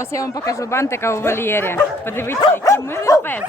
Ось я вам покажу бантика у вольєрі. Подивіться, який милий пес.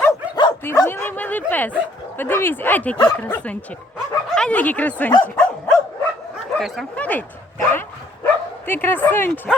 Ти милий милий пес. Подивіться, ай такий красунчик. Ай такий красунчик. Хтось там ходить? Так? Ти красунчик.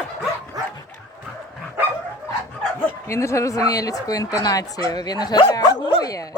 Він уже розуміє людську інтонацію, він уже реагує.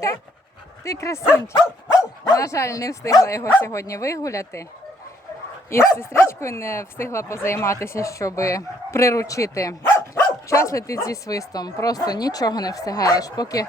Так? Ти красунчик. На жаль, не встигла його сьогодні вигуляти. І з сестричкою не встигла позайматися, щоб приручити. Час летить зі свистом, просто нічого не встигаєш. Поки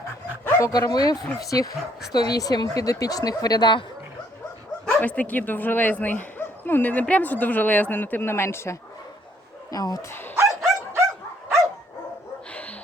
покормив всіх 108 підопічних в рядах. Ось такий довжелезний. Ну, не, не прям що довжелезний, але тим не менше. От.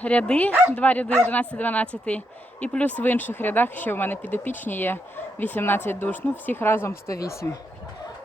Ряди, два ряди 11-12. І плюс в інших рядах, що в мене підопічні є 18 душ. Ну, всіх разом 108.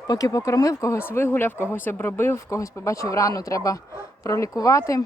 Поки покормив, когось вигуляв, когось обробив, когось побачив рану, треба пролікувати.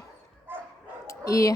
І,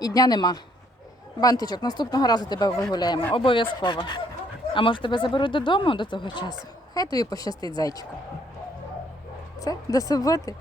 і дня нема. Бантичок, наступного разу тебе вигуляємо. Обов'язково. А може тебе заберуть додому до того часу? Хай тобі пощастить, зайчику. Це до суботи.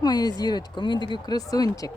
Моя зірочка, мій такий красунчик.